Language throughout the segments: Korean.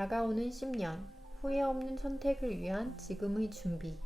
다가오는 10년, 후회 없는 선택을 위한 지금의 준비.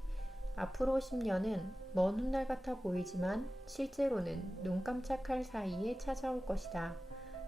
앞으로 10년은 먼 훗날 같아 보이지만 실제로는 눈 깜짝할 사이에 찾아올 것이다.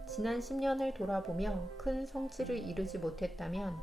지난 10년을 돌아보며 큰 성취를 이루지 못했다면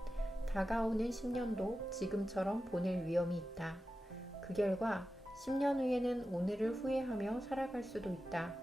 다가오는 10년도 지금처럼 보낼 위험이 있다. 그 결과 10년 후에는 오늘을 후회하며 살아갈 수도 있다.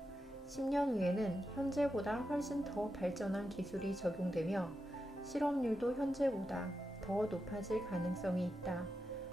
10년 후에는 현재보다 훨씬 더 발전한 기술이 적용되며 실업률도 현재보다 더 높아질 가능성이 있다.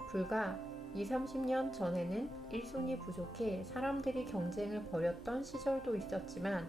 불과 20, 30년 전에는 일손이 부족해 사람들이 경쟁을 벌였던 시절도 있었지만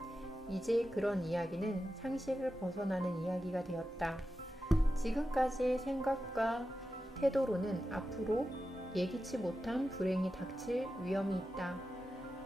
이제 그런 이야기는 상식을 벗어나는 이야기가 되었다. 지금까지의 생각과 태도로는 앞으로 예기치 못한 불행이 닥칠 위험이 있다.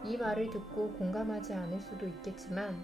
이 말을 듣고 공감하지 않을 수도 있겠지만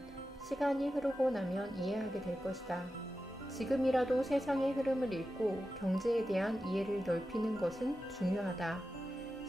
시간이 흐르고 나면 이해하게 될 것이다. 지금이라도 세상의 흐름을 읽고 경제에 대한 이해를 넓히는 것은 중요하다.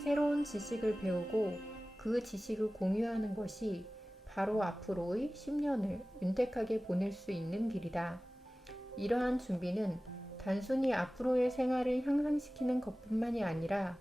새로운 지식을 배우고 그 지식을 공유하는 것이 바로 앞으로의 10년을 윤택하게 보낼 수 있는 길이다. 이러한 준비는 단순히 앞으로의 생활을 향상시키는 것뿐만이 아니라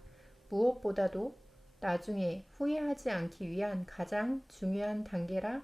무엇보다도 나중에 후회하지 않기 위한 가장 중요한 단계라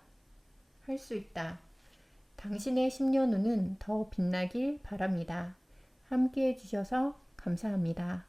할 수 있다. 당신의 10년 후는 더 빛나길 바랍니다. 함께 해주셔서 감사합니다.